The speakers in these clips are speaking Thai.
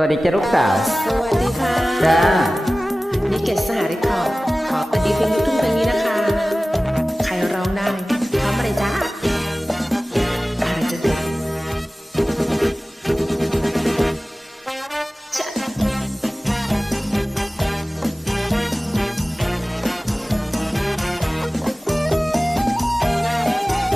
วัสดีจ้าลูกสาว สวัสดีค่ะจ้านี่เกศสหริขอบขอประดิษฐ์เพลงลูกทุ่งเพลงนี้นะค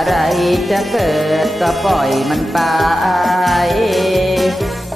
อะไรจะเกิดก็ปล่อยมันไป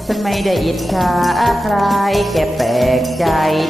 ฉันไม่ได้อิจฉาใครแค่แปลกใจ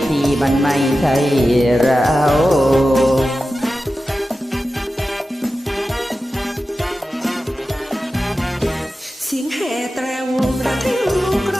ที่มันไม่ใช่เราเสียงแห่แตรวงระทึกวงกร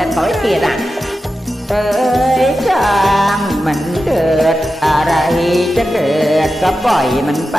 แต่ขอให้เกียรติอะเอ้ยช่างมันเกิดอะไรจะเกิดก็ปล่อยมันไป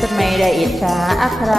ฉันไม่ได้อิจฉาใคร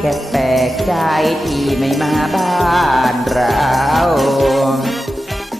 แค่แปลกใจที่ไม่มาบ้านเรา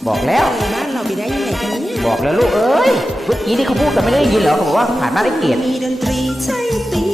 บอกแล้ว บ้านเราไปได้ยังไงกันเนี่ยบอกแล้วลูกเอ้ยเมื่อกี้ที่เขาพูดกันไม่ได้ยินเหรอเขาบอกว่าผ่านมาได้เกียรติ มีดนตรีใช้ตี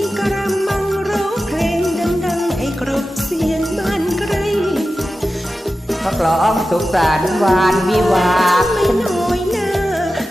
เขากลองสุขสันต์วันวิวาไม่น้อยหน้า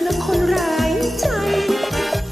และคนร้ายใจ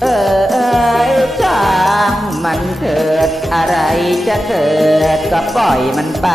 เออเอยช่างมันเกิดอะไรจะเกิดก็ปล่อยมันไป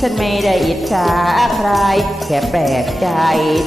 ฉันไม่ได้อิจฉาใคร แค่แปลกใจ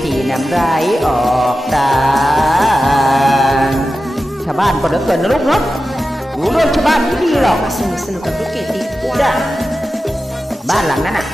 ที่นำไรออกตาชาวบ้านก็เหลือเกินนะลูกเนาะดูเรื่องชาวบ้านไม่ดีหรอกสนุกสนุกกับลูกเกดดีกว่าจ้ะ บ้านหลังนั้นน่ะ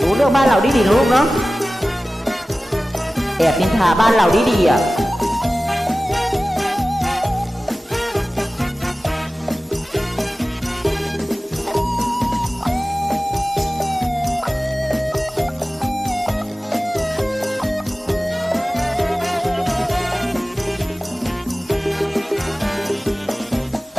ดูเรื่องบ้านเราดีดีนะลูกเนาะแอบนินทาบ้านเราดีดีอะ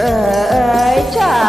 เอ้ยช่า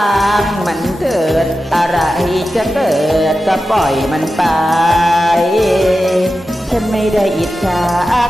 งมันเกิดอะไรจะเกิดก็ปล่อยมันไป ฉันไม่ได้อิจฉา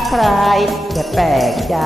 ใครแค่แปลกใจ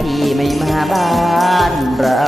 ที่ไม่มาบ้านเรา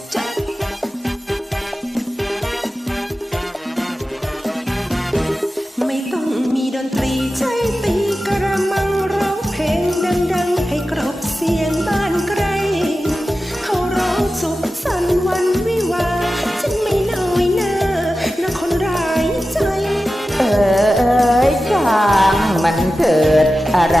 มันเกิด อะไร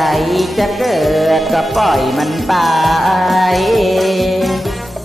จะเกิดก็ปล่อยมันไป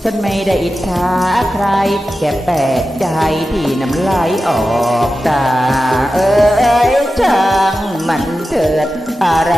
ฉันไม่ได้อิจฉาใคร แค่แปลกใจที่น้ำลายออกตา เอ้ยช่างมันเกิด อะไร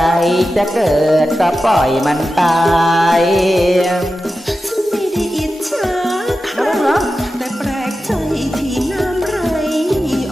จะเกิดก็ปล่อยมันไปฉันไม่ได้อิจฉาใครเอาเหรอแต่แปลกใจที่น้ำไหล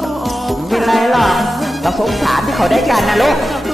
ออกไม่เป็นไรหรอกเราสงสารที่เขาได้กันนะลูกขอบ